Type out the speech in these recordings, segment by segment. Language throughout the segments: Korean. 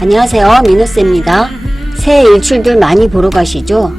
안녕하세요 미누스입니다. 새 일출들 많이 보러 가시죠?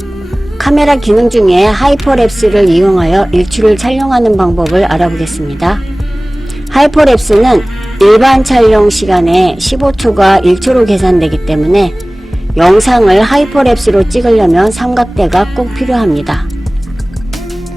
카메라 기능 중에 하이퍼랩스를 이용하여 일출을 촬영하는 방법을 알아보겠습니다. 하이퍼랩스는 일반 촬영 시간에 15초가 1초로 계산되기 때문에 영상을 하이퍼랩스로 찍으려면 삼각대가 꼭 필요합니다.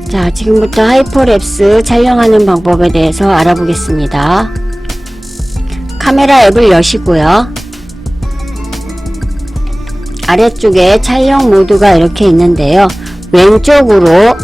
자 지금부터 하이퍼랩스 촬영하는 방법에 대해서 알아보겠습니다. 카메라 앱을 여시고요 아래쪽에 촬영 모드가 이렇게 있는데요. 왼쪽으로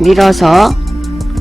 밀어서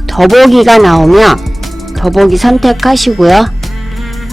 더보기가 나오면 더보기 선택하시고요.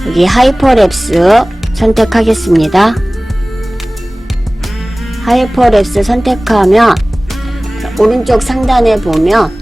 여기 하이퍼랩스 선택하겠습니다. 하이퍼랩스 선택하면 오른쪽 상단에 보면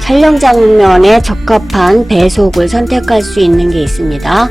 촬영 장면에 적합한 배속을 선택할 수 있는 게 있습니다.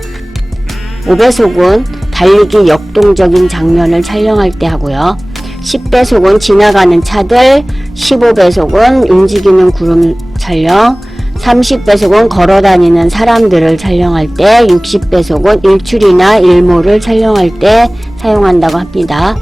5배속은 달리기 역동적인 장면을 촬영할 때 하고요. 10배속은 지나가는 차들, 15배속은 움직이는 구름 촬영, 30배속은 걸어다니는 사람들을 촬영할 때, 60배속은 일출이나 일몰을 촬영할 때 사용한다고 합니다.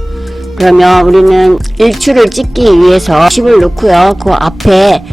그러면 우리는 일출을 찍기 위해서 10을 넣고요. 그 앞에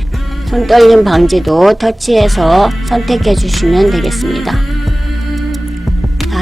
손떨림 방지도 터치해서 선택해 주시면 되겠습니다.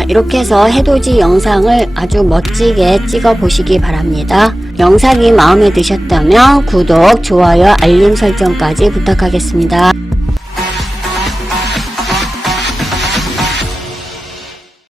자, 이렇게 해서 해돋이 영상을 아주 멋지게 찍어 보시기 바랍니다. 영상이 마음에 드셨다면 구독, 좋아요, 알림 설정까지 부탁하겠습니다.